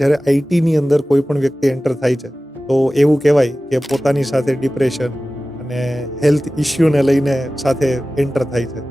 જ્યારે આઈટીની અંદર કોઈ પણ વ્યક્તિ એન્ટર થાય છે તો એવું કહેવાય કે પોતાની સાથે ડિપ્રેશન અને હેલ્થ ઇસ્યુને લઈને સાથે એન્ટર થાય છે.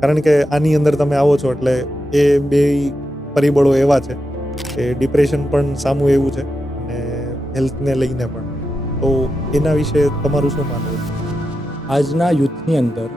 કારણ કે આની અંદર તમે આવો છો એટલે એ બે પરિબળો એવા છે કે ડિપ્રેશન પણ સામું એવું છે અને હેલ્થને લઈને પણ. તો એના વિશે તમારું શું માનવું? છે આજના યુથની અંદર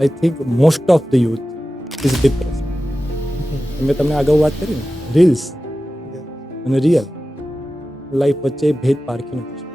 I think most of the youth is depress મેં તમને અગાઉ વાત કરી ને રીલ્સ અને રિયલ લાઈફ વચ્ચે ભેદ પારખી નથી શકતા.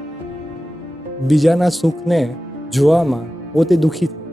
બીજાના સુખને જોવામાં પોતે દુઃખી થાય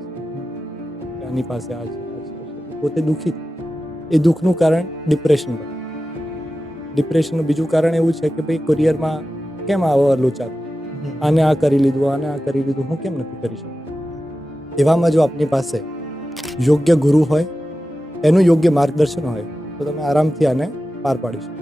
છે. આની પાસે આ છે. પોતે દુઃખી થાય એ દુઃખનું કારણ ડિપ્રેશન બને. ડિપ્રેશનનું બીજું કારણ એવું છે કે ભાઈ કરિયરમાં કેમ આવો લોચા? આને આ કરી લીધું આને આ કરી લીધું હું કેમ નથી કરી શકતો? એવામાં જો આપની પાસે યોગ્ય ગુરુ હોય એનું યોગ્ય માર્ગદર્શન હોય તો તમે આરામથી આને પાર પાડી શકો.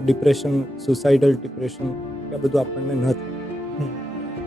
ડિપ્રેશન સુસાઇડલ ડિપ્રેશન આ બધું આપણને ન થાય.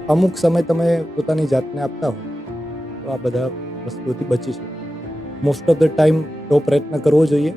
અમુક સમય તમે પોતાની જાતને આપતા હો તો આ બધા વસ્તુઓથી બચી શકો. મોસ્ટ ઓફ ધ ટાઈમ એવો પ્રયત્ન કરવો જોઈએ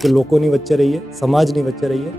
કે લોકોની વચ્ચે રહીએ સમાજની વચ્ચે રહીએ.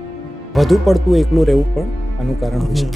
વધુ પડતું એકલું રહેવું પણ આનું કારણ હોય છે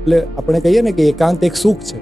એટલે આપણે કહીએ ને કે એકાંત એક સુખ છે.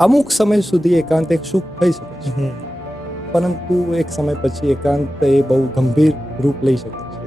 અમુક સમય સુધી એકાંત એક સુખ થઈ શકે છે. પરંતુ એક સમય પછી એકાંત એ બહુ ગંભીર રૂપ લઈ શકે છે.